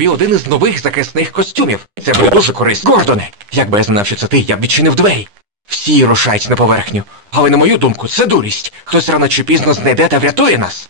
тобі один із нових захисних костюмів. Це буде дуже корисно. Гордоне, якби я знав, що це ти, я б відчинив двері. Всі рушають на поверхню. Але на мою думку, це дурість. Хтось рано чи пізно знайде та врятує нас.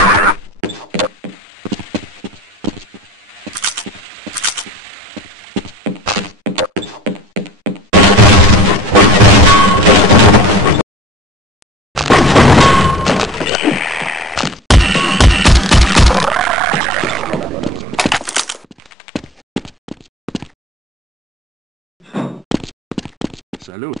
Салют.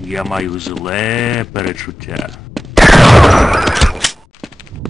Я маю зле перечуття.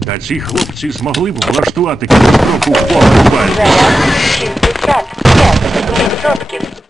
Та ці хлопці змогли б влаштувати катастрофу в Португалії. Заряд 65%.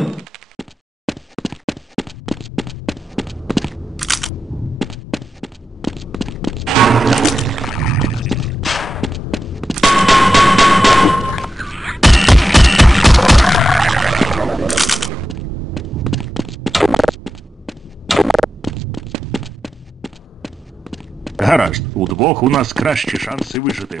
Гаразд, удвох у нас кращі шанси вижити.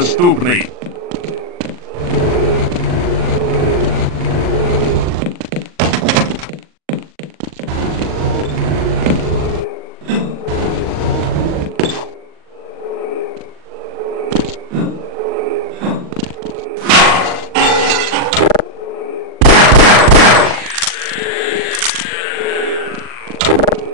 Наступний?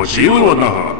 Поцілив одного.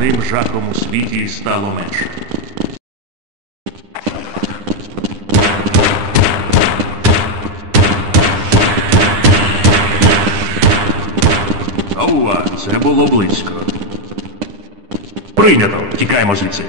Ним жахом у світі стало менше. Було близько. Прийнято. Тікаємо звідси.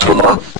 ЗРФ